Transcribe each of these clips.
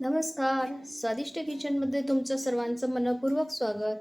नमस्कार. स्वादिष्ट किचनमध्ये तुमचं सर्वांचं मनपूर्वक स्वागत.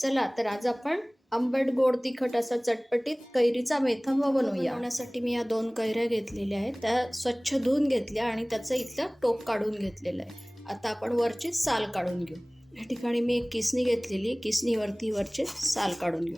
चला तर आज आपण आंबट गोड तिखट असा चटपटीत कैरीचा मेथंबा बनवूया. बनवण्यासाठी मी या दोन कैऱ्या घेतलेल्या आहेत. त्या स्वच्छ धुवून घेतल्या आणि त्याचं इथलं टोप काढून घेतलेलं आहे. आता आपण वरची साल काढून घेऊ. या ठिकाणी मी एक किसणी घेतलेली किसणीवरती वरचे साल काढून घेऊ.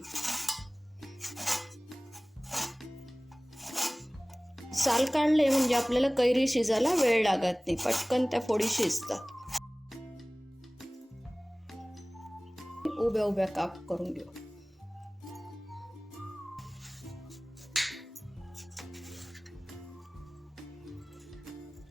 साल काढले म्हणजे आपल्याला कैरी शिजायला वेळ लागत नाही. पटकन त्या फोडी शिजतात. उभ्या उभ्या काप करून घेऊ.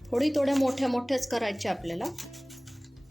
फोडी थोड्या मोठ्या मोठ्याच करायच्या आपल्याला.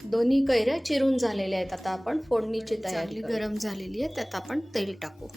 दोन्ही कैऱ्या चिरून झालेल्या आहेत. आता आपण फोडणीची तयारी गरम झालेली आहे. त्यात आपण तेल टाकू.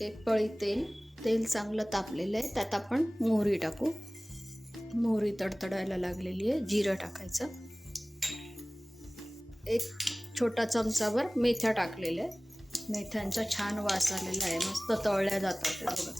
एक पळी तेल. तेल चांगलं तापलेलं आहे. त्यात आपण मोहरी टाकू. मोहरी तडतडायला लागलेली आहे. जिरं टाकायचं. एक छोटा चमचाभर मेथ्या टाकलेल्या आहे. मेथ्यांचा छान वास आलेला आहे. मस्त तळल्या जातात बघा.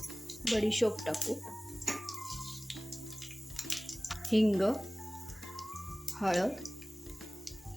बडीशोप टाकू. हिंग हळद.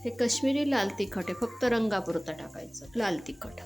हे कश्मीरी लाल तिखट आहे. फक्त रंगापुरतं टाकायचं. लाल तिखट.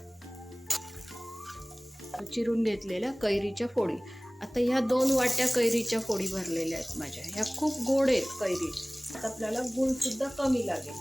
चिरून घेतलेल्या कैरीच्या फोडी. आता ह्या दोन वाट्या कैरीच्या फोडी भरलेल्या आहेत माझ्या. ह्या खूप गोड आहेत कैरी. आता आपल्याला गुळसुद्धा कमी लागेल.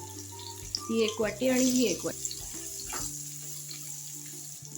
ही एक वाटी आणि ही एक वाटी.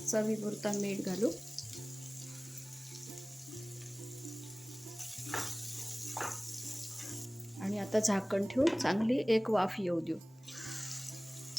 चवीपुरता मीठ घालू आणि आता झाकण ठेवून चांगली एक वाफ येऊ देऊ.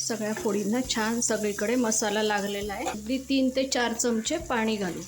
सगळ्या फोडींना छान सगळीकडे मसाला लागलेला आहे. अगदी तीन ते चार चमचे पाणी घालू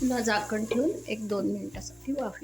पुन्हा झाकण ठेवून एक दोन मिनिटासाठी वाफ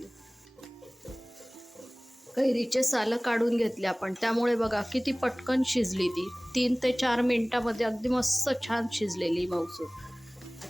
कैरीचे सालं काढून घेतले आपण. त्यामुळे बघा किती पटकन शिजली ती. तीन ते चार मिनिटामध्ये अगदी मस्त छान शिजलेली मौसूर.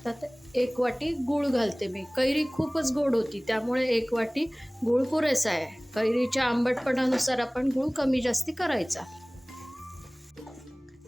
आता एक वाटी गूळ घालते मी. कैरी खूपच गोड होती त्यामुळे एक वाटी गूळ पुरेसा आहे. कैरीच्या आंबटपणानुसार आपण गूळ कमी जास्ती करायचा.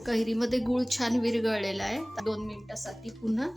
कैरीमध्ये गूळ छान विरघळलेला आहे. दोन मिनिटासाठी पुन्हा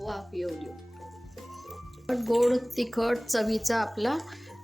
वाफ येऊ देऊ. गोड तिखट चवीचा आपला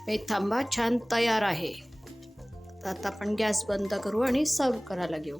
मेथांबा छान तयार आहे. आता आपण गॅस बंद करू आणि सर्व करायला घेऊ.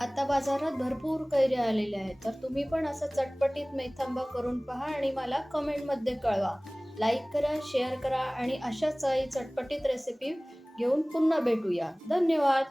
आता बाजारात भरपूर कैऱ्या आलेल्या आहेत. तर तुम्ही पण असं चटपटीत मेथांबा करून पहा आणि मला कमेंटमध्ये कळवा. लाईक करा शेअर करा आणि अशाच चटपटीत रेसिपी घेऊन पुन्हा भेटूया. धन्यवाद!